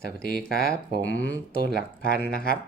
สวัสดีครับผมต้นหลักพันนะครับ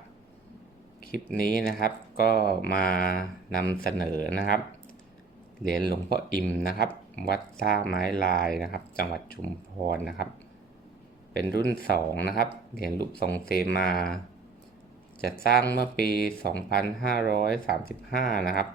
คลิปนี้นะครับก็มานำเสนอนะครับ เหรียญหลวงพ่ออิมนะครับ วัดท่าไม้ลายนะครับ จังหวัดชุมพรนะครับ เป็นรุ่น 2 นะครับ เหรียญรูปทรงเซมา จะสร้างเมื่อปี 2535 นะครับ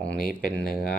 องนี้เป็นเนื้อ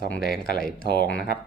ทองแดงกระไหลทองนะครับ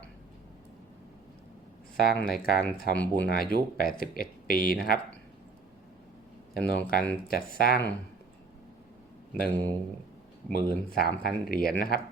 สร้างในการทำบุญอายุ 81 ปีนะครับจำนวนการจัดสร้าง 13,000 เหรียญนนะครับ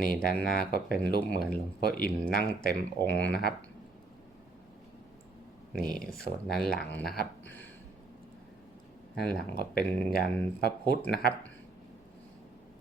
นี่ด้านหน้าก็เป็นรูปเหมือนหลวงพ่ออิ่มนั่งเต็มองค์นะครับ นี่ส่วนด้านหลังนะครับ ด้านหลังก็เป็นยันพระพุทธนะครับ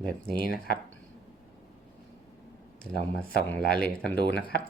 แบบนี้นะครับเรามาส่องรายละเอียดกันดูนะครับ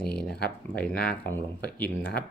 นี่นะครับใบหน้าของหลวงพ่ออิ่มนะครับ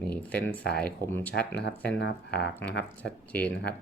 นี่เส้นสายคมชัดนะครับ เส้นหน้าผากนะครับ ชัดเจนนะครับ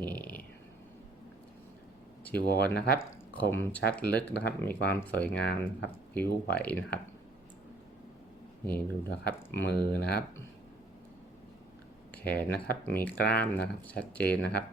นี่จีวรนนะครับ คมชัดลึกนะครับ มีความสวยงามนะครับผิวไหวนะครับ นี่ดูนะครับมือนะครับ แขนนะครับมีกล้ามนะครับ ชัดเจนนะครับ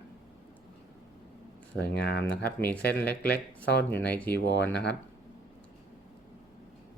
สวยงามนะครับ มีเส้นเล็กๆ ซ่อนอยู่ในจีวรนนะครับ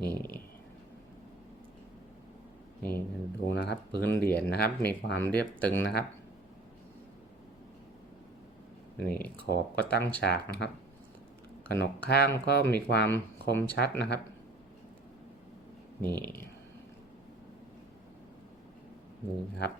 นี่ นี่ดูนะครับพื้นเหรียญนนะครับ มีความเรียบตึงนะครับ นี่ขอบก็ตั้งฉากนะครับขระนกข้างก็มีความคมชัดนะครับ นี่ นี่ครับ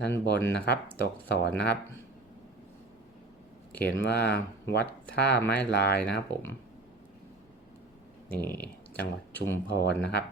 ด้านบนนะครับตกศรนะครับ เขียนว่าวัดท่าไม้ลายนะครับผม นี่จังหวัดชุมพรนะครับ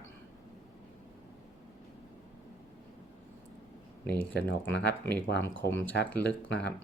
นี่กระหนกนะครับ มีความคมชัดลึกนะครับ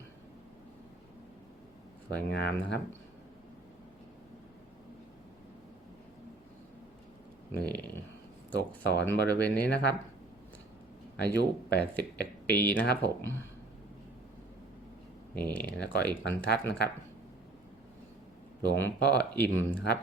สวยงามนะครับ นี่ตกศรบริเวณนี้นะครับ อายุ 81 ปีนะครับผม นี่แล้วก็อีกบรรทัดนะครับ หลวงพ่ออิ่มครับ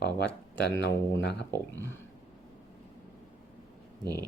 ประวัตโนนะครับผม นี่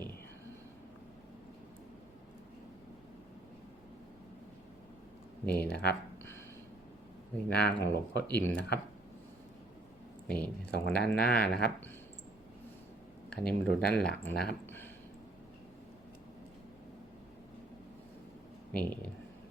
นี่นะครับหน้าของหลวงพ่ออิ่มนะครับ นี่สองด้านหน้านะครับ คันนี้มาดูด้านหลังนะครับ นี่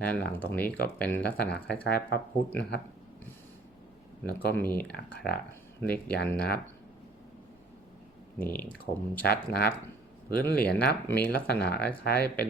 ด้านหลังตรงนี้ก็เป็นลักษณะคล้ายๆพระพุทธนะครับ แล้วก็มีอักขระเลขยันนะครับ นี่คมชัดนะครับ พื้นเหรียญนะับ มีลักษณะคล้ายๆเป็น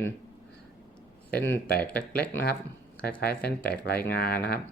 เส้นแตกเล็ก ๆนะครับ คล้ายๆ เส้นแตกลายงานะครับ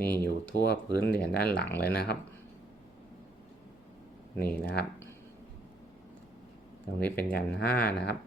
นี่อยู่ทั่วพื้นเหรียญด้านหลังเลยนะครับ นี่นะครับ ตรงนี้เป็นยันห้านะครับ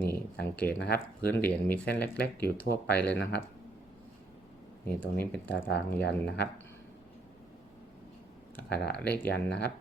นี่สังเกตนะครับ พื้นเหรียญมีเส้นเล็ก ๆ อยู่ทั่วไปเลยนะครับ นี่ตรงนี้เป็นตารางยันนะครับอักขระเลขยันนะครับ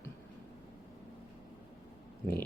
นี่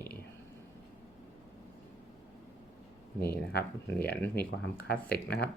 นี่นะครับเหรียญมีความคลาสสิกนะครับ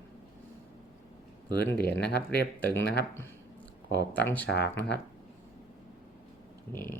พื้นเหรียญนะครับ เรียบตึงนะครับ ขอบตั้งฉากนะครับนี่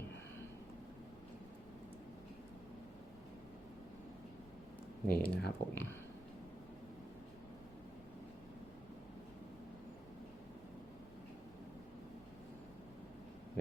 นี่นะครับผม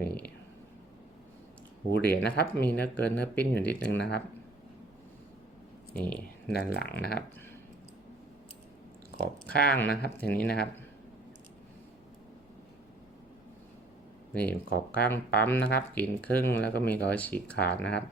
นี่หูเหรียญนะครับ มีเนื้อเกินเนื้อปิ้นอยู่นิดนึงนะครับ นี่ด้านหลังนะครับ ขอบข้างนะครับทางนี้นะครับ นี่ขอบข้างปั๊มนะครับ กินครึ่งแล้วก็มีรอยฉีกขาดนะครับ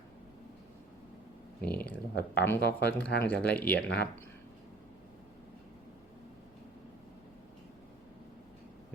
นี่รอยปั๊มก็ค่อนข้างจะละเอียดนะครับ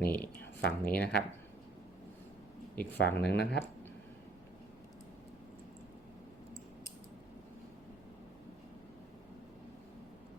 นี่ฝั่งนี้นะครับ อีกฝั่งหนึ่งนะครับ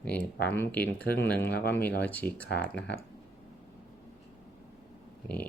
นี่ปั๊มกินครึ่งหนึ่งแล้วก็มีรอยฉีกขาดนะครับ นี่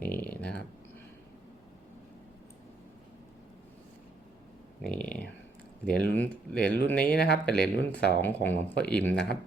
นี่นะครับ เหรียญรุ่นเหรียญรุ่นนี้นะครับ เป็นเหรียญรุ่นสองของหลวงพ่ออิ่มนะครับ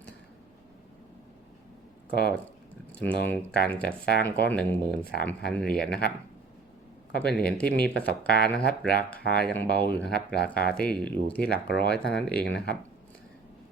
ก็จำนวนการจัดสร้างก็หนึ่งหมื่นสามพันเหรียญนะครับ ก็เป็นเหรียญที่มีประสบการณ์นะครับ ราคายังเบาอยู่นะครับ ราคาที่อยู่ที่หลักร้อยเท่านั้นเองนะครับ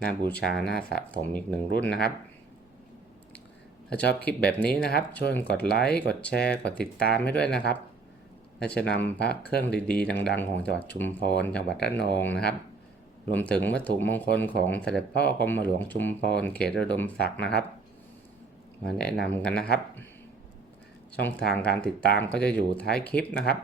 น่าบูชาน่าสะสมอีกหนึ่งรุ่นนะครับ ถ้าชอบคลิปแบบนี้นะครับ ช่วยกดไลค์ กดแชร์ กดติดตามให้ด้วยนะครับ และจะนำพระเครื่องดีๆ ดัง ๆ ของจังหวัดชุมพร จังหวัดระนองนะครับ รวมถึงวัตถุมงคลของเสด็จพ่อกรมหลวงชุมพร เขตระดมศักดิ์นะครับ มาแนะนำกันนะครับ ช่องทางการติดตามก็จะอยู่ท้ายคลิปนะครับ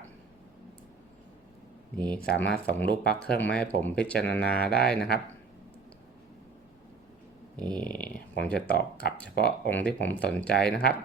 นี่สามารถส่งรูปพระเครื่องมาให้ผมพิจารณาได้นะครับนี่ผมจะตอบกลับเฉพาะองค์ที่ผมสนใจนะครับ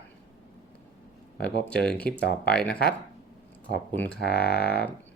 ไว้พบเจอคลิปต่อไปนะครับ ขอบคุณครับ